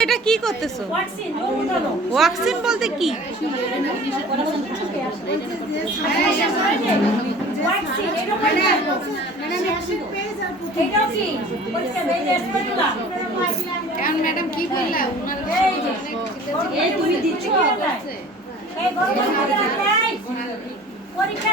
এটা কি করতেছো? ওয়াক্সিন বলতে কি? ম্যাডাম কি বললা?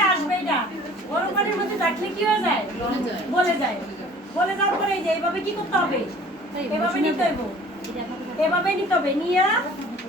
আসবে এটা। গরম পানির মধ্যে রাখলে কি হয়ে যায়? বলে যায়। বলে যাওয়ার পরে এই এইভাবে কি করতে হবে? এভাবে নিতে হইব। এভাবে নিতে হবে নিয়ে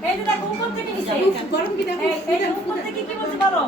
এই যে দেখো উপর থেকে নিচে গরম কি দেখো? এই উপর থেকে কি বলছে বলো?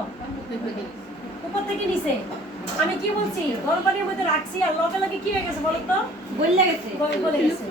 উপর থেকে নিচে আমি কি বলছি? গরম পানির মধ্যে রাখছি আর লগে লগে কি হয়ে গেছে বলো তো? বললে গেছে। বলে গেছে।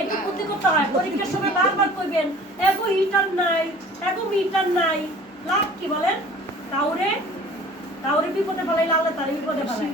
একটু বুদ্ধি করতে হয়। পরীক্ষার সময় বারবার কইবেন এগো হিটার নাই এগো মিটার নাই। লাভ কি বলেন? কাউরে কাউরে বিপদে ফেলাইলে আল্লাহ তারে বিপদে ফেলাই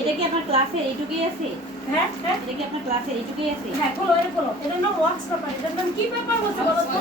এটা কি আপনার ক্লাসে এইটুকুই আছে? হ্যাঁ হ্যাঁ। এটা কি আপনার ক্লাসে এইটুকুই আছে? হ্যাঁ খোলো এটা খোলো এটার নাম ওয়াক্স পেপার এটার নাম কি পেপার বলছে বলো তো?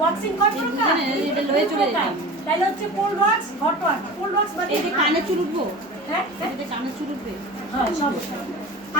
ওয়াক্সিং কত প্রকার এটা লয়ে চলে যেতাম। তাহলে হচ্ছে cold wax hot wax cold wax মানে এই যে কানে হ্যাঁ হ্যাঁ। কানে হ্যাঁ, সব।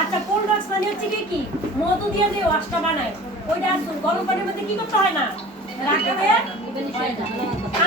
আচ্ছা কোল্ড ওয়াক্স মানে হচ্ছে কি কি? মধু দিয়ে যে ওয়াক্সটা বানায়। ওইটা গরম পানির মধ্যে কি করতে হয় না? রাখতে হয়।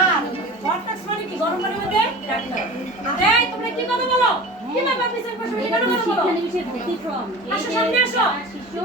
আর ওয়াক্স মানে কি গরম পানির মধ্যে? রাখতে এই তোমরা কি কথা বলো? কি ব্যাপার পিছের পাশে কি কথা বলো? শিক্ষা নিবিষে ব্যতিক্রম এই আসো, সামনে আসো। শিশু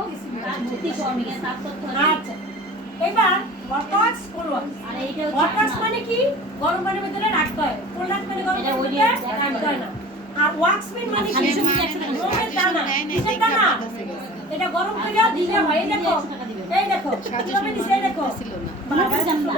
এখানে তার তথ্য আছে। আচ্ছা। এবার কোল্ড ওয়াক্স আর এইটা আপনার- মানে কি? গরম পানির মধ্যে রাখতে হয়। কোল্ড ওয়াক্স মানে গরম পানির মধ্যে রাখতে হয় না। আর ওয়াক্স মিন টাকা মোমের দানা। কিসের দানা। এটা গরম করে দিলে হয় এই দেখো। এই দেখো। কীভাবে দিছে? এই দেখো।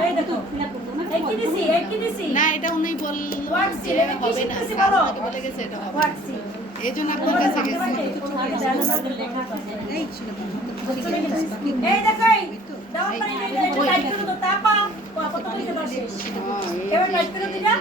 এই দেখো। এই কি দিছি? এটা উনি বল যে হবে না। বলো? গেছে এটা হবে এই জন্য আপনার কাছে গেছি। এই দেখো দাও পানি এই যে করে দাও তাপা কত কইতে পারছিস এবার টাইট করে দিলা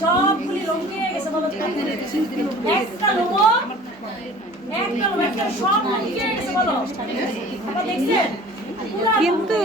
সবগুলি লঙ্কি গেছে বলো একটা লোমো একটা লোমো একটা সব লঙ্কি গেছে বলো। আপনারা দেখছেন? কিন্তু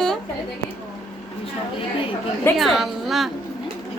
আল্লাহ।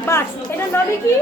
বাস এটা কি?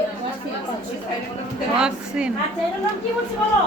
ওয়াক্সিন আচ্ছা এটা নাম কি বলছি বলো?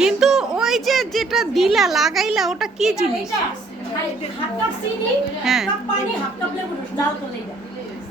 কিন্তু ওই যে যেটা দিলা লাগাইলা ওটা কি জিনিস? হাফ কাপ চিনি হ্যাঁ।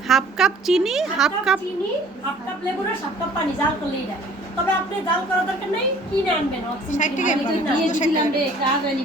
হাফ কাপ চিনি হাফ কাপ চিনি হাফ কাপ লেবু রস হাফ কাপ পানি জাল করলে এটা তবে আপনি জাল করার দরকার নেই কিনে আনবেন ষাট টাকা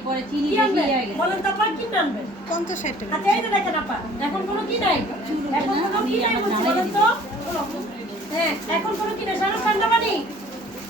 পরে চিনি বলেন তো আপা কিনে আনবেন? পঞ্চাশ ষাট টাকা। আচ্ছা এই দেখেন আপা এখন কোনো কি নাই? এখন কোনো কি নাই বলেন তো। হ্যাঁ এখন কোনো কি নাই? সারা ঠান্ডা পানি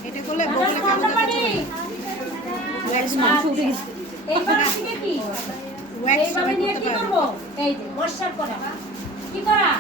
এটা করলে ঠান্ডা পানি মাংস উঠে গেছে। এইবার থেকে কি? এইভাবে নিয়ে কি করব? এই যে মশার করা কি করা?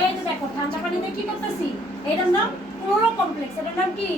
এই যে দেখো ঠান্ডা পানিতে কি করতেছি? এটার নাম ক্লোরো কমপ্লেক্স এটার নাম কি?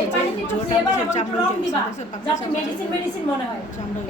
এই পানিতে একটু ফ্লেভার এবং রং দিবা যাতে মেডিসিন মেডিসিন মনে হয়।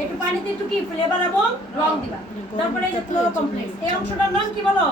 একটু পানিতে একটু কি? ফ্লেভার এবং রং দিবা। তারপরে এই যে ক্লোরো কমপ্লেক্স এই অংশটার নাম কি বলো?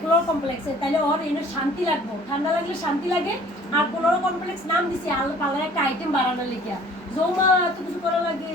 ক্লোরো কমপ্লেক্স তাহলে ওর এনে শান্তি লাগবে। ঠান্ডা লাগলে শান্তি লাগে। আর ক্লোরো কমপ্লেক্স নাম দিছি, আল পাল্লা একটা আইটেম বাড়ানোর লিখিয়া জমা এত কিছু করা লাগে।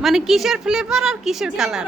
মানে কিসের ফ্লেভার আর কিসের কালার?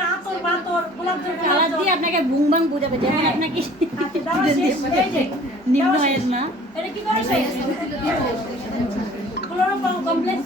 দিয়ে আপনাকে বুং বাং বোঝাবে যেমন হ্যাঁ। আপনাকে আচ্ছা, নিম্ন আয়ের না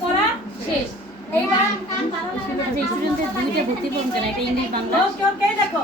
করা শেষ? এইবার স্টুডেন্টদের দুইটা ভর্তি করুন কেন একটা ইংলিশ বাংলা। ওকে ওকে দেখো।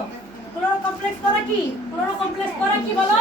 ক্লোরো কমপ্লেক্স করা কি? ক্লোরো কমপ্লেক্স করা কি বলো?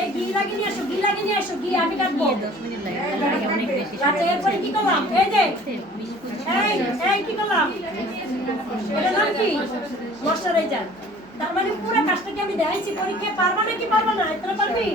এই ঘি লাগিয়ে নিয়ে আসো ঘি লাগিয়ে নিয়ে আসো ঘি আমি কাটবো। আচ্ছা এরপরে কি করলাম? এই যে, এই এই কি করলাম? এটা নাম কি? ময়শ্চারাইজার। তার মানে পুরো কাজটা কি আমি দেখাইছি? পরীক্ষায় পারবা নাকি পারবা না? এটা পারবি?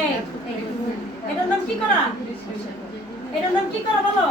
এই। এটার নাম কি করা? এটার নাম কি করা বলো?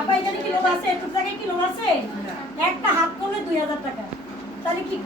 আপা, এখানে কি লোক আছে? একটু জায়গায় কি লোক আছে? একটা হাত করলে দুই হাজার টাকা। তাহলে কি